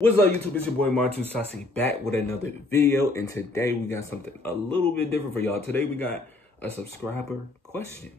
What's up YouTube, it's your boy MarToo Saucy back with another video and today we got something a little bit different for y'all. Today we got a subscriber question.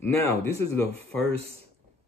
Now, this is the first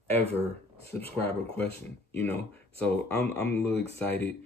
ever subscriber question, you know, so I'm, I'm a little excited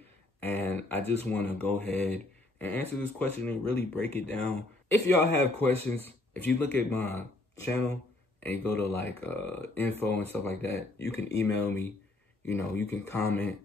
and I just want to go ahead and answer this question and really break it down. If y'all have questions, if you look at my channel and go to like uh, info and stuff like that, you can email me, you know, you can comment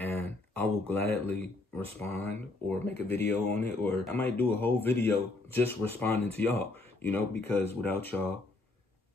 and I will gladly respond or make a video on it or I might do a whole video just responding to y'all, you know, because without y'all,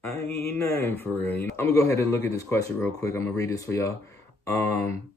I ain't nothing for real. You know? I'm gonna go ahead and look at this question real quick. I'm gonna read this for y'all. Um,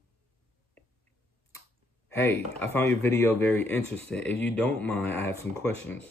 hey, I found your video very interesting. If you don't mind, I have some questions.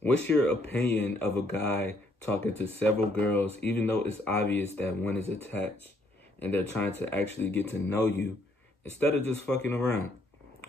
What's your opinion of a guy talking to several girls, even though it's obvious that one is attached and they're trying to actually get to know you instead of just fucking around.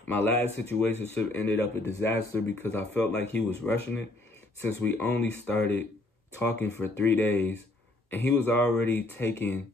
My last situationship ended up a disaster because I felt like he was rushing it since we only started talking for three days and he was already taking,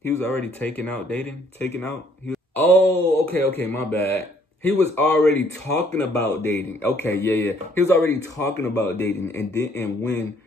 he was already taking out dating, taking out. He was, oh, okay, okay, my bad. He was already talking about dating. Okay, yeah, yeah. He was already talking about dating. And then, and when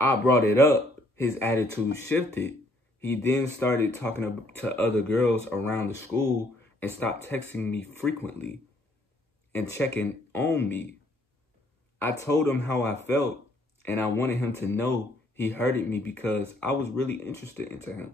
I brought it up, his attitude shifted. He then started talking to other girls around the school and stop texting me frequently and checking on me. I told him how I felt and I wanted him to know he hurted me because I was really interested into him.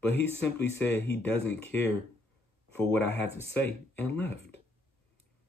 But he simply said he doesn't care for what I had to say and left.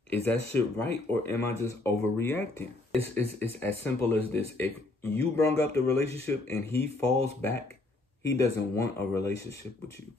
Is that shit right or am I just overreacting? It's, it's, it's as simple as this. If you brought up the relationship and he falls back, he doesn't want a relationship with you.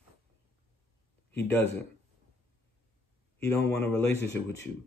He doesn't. He don't want a relationship with you.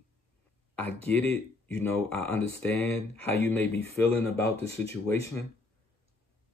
I get it. You know, I understand how you may be feeling about the situation.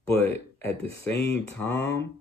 But at the same time,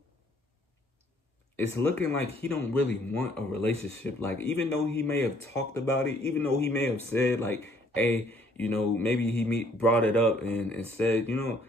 it's looking like he don't really want a relationship. Like, even though he may have talked about it, even though he may have said, like, hey, you know, maybe he meet, brought it up and, and said, you know,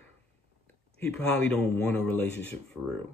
he probably don't want a relationship for real.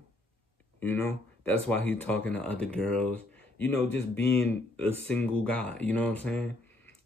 You know? That's why he's talking to other girls you know, just being a single guy. You know what I'm saying?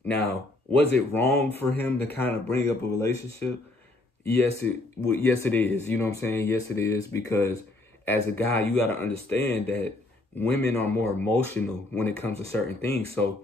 Now, was it wrong for him to kind of bring up a relationship? Yes, it well, yes it is. You know what I'm saying? Yes, it is because as a guy, you got to understand that women are more emotional when it comes to certain things. So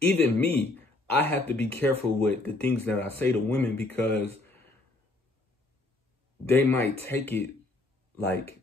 even me, I have to be careful with the things that I say to women because they might take it like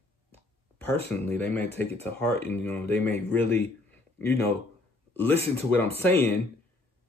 personally. They may take it to heart and, you know, they may really, you know, listen to what I'm saying,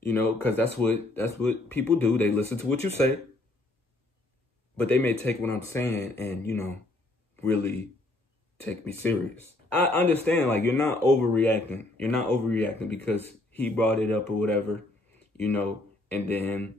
you know, because that's what, that's what people do. They listen to what you say, but they may take what I'm saying and, you know, really take me serious. I understand, like, you're not overreacting. You're not overreacting because he brought it up or whatever, you know, and then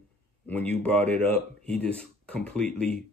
when you brought it up, he just completely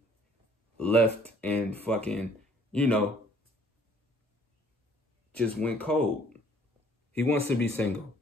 left and fucking, you know, just went cold. He wants to be single.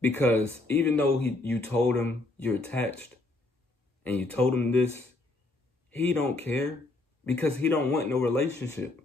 Because even though he you told him you're attached and you told him this, he don't care because he don't want no relationship.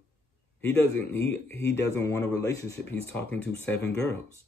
He doesn't he he doesn't want a relationship. He's talking to seven girls.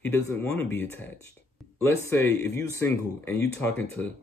He doesn't want to be attached. Let's say if you single and you talking to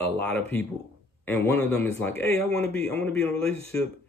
a lot of people and one of them is like, "Hey, I want to be I want to be in a relationship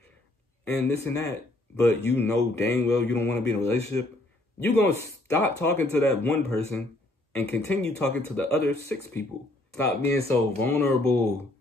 and this and that." But you know dang well you don't want to be in a relationship, you're going to stop talking to that one person and continue talking to the other six people. Stop being so vulnerable.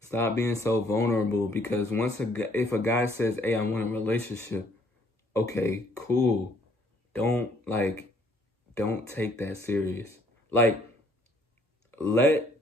Stop being so vulnerable because once a if a guy says, "Hey, I want a relationship," okay, cool. Don't like don't take that serious. Like let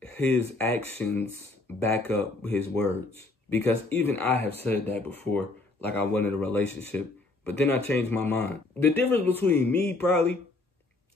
his actions back up his words because even I have said that before like I wanted a relationship. But then I changed my mind. The difference between me probably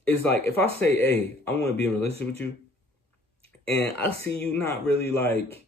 is like if I say, hey, I want to be in a relationship with you, and I see you not really like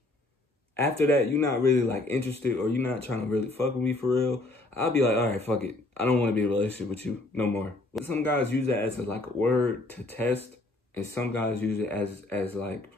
after that, you're not really like interested or you're not trying to really fuck with me for real, I'll be like, all right, fuck it. I don't want to be in a relationship with you no more. But some guys use that as a, like a word to test, and some guys use it as as like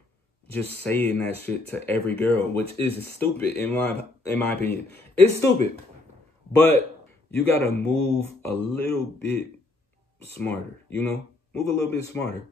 just saying that shit to every girl, which is stupid in my in my opinion. It's stupid. But you gotta move a little bit smarter, you know? Move a little bit smarter.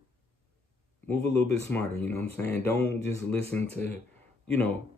Move a little bit smarter, you know what I'm saying? Don't just listen to, you know,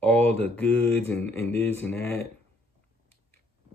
all the goods and, and this and that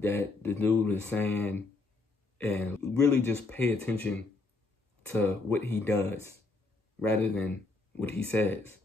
that the dude is saying and really just pay attention to what he does rather than what he says.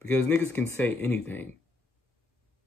Because niggas can say anything.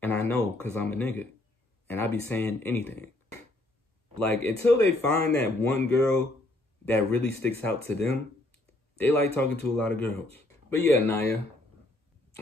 And I know because I'm a nigga. And I'd be saying anything. Like, until they find that one girl that really sticks out to them, they like talking to a lot of girls. But yeah, Naya,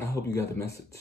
I hope you got the message.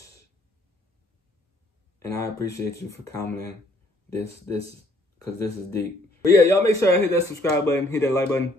And I appreciate you for commenting this, this, because this is deep. But yeah, y'all make sure I hit that subscribe button, hit that like button.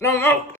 No, no.